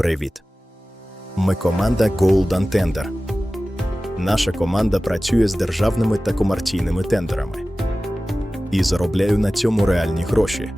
Привіт. Ми команда Golden Tender. Наша команда працює з державними та комерційними тендерами. І заробляю на цьому реальні гроші.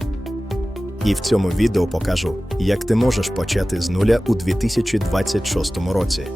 І в цьому відео покажу, як ти можеш почати з нуля у 2026 році.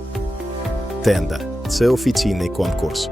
Тендер це офіційний конкурс,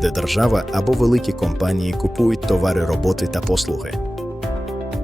де держава або великі компанії купують товари, роботи та послуги.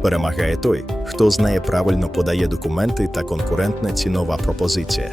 Перемагає той, хто знає правильно подає документи та конкурентна цінова пропозиція.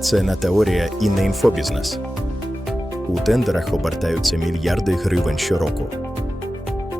Це не теорія і не інфобізнес. У тендерах обертаються мільярди гривень щороку.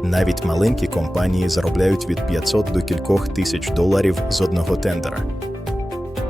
Навіть маленькі компанії заробляють від 500 до кількох тисяч доларів з одного тендера.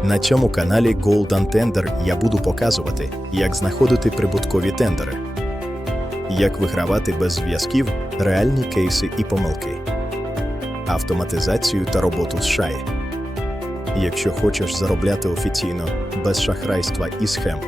На цьому каналі Golden Tender я буду показувати, як знаходити прибуткові тендери, як вигравати без зв'язків, реальні кейси і помилки автоматизацію та роботу з шаї. Якщо хочеш заробляти офіційно, без шахрайства і схем,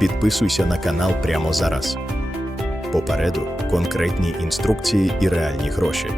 підписуйся на канал прямо зараз. Попереду конкретні інструкції і реальні гроші.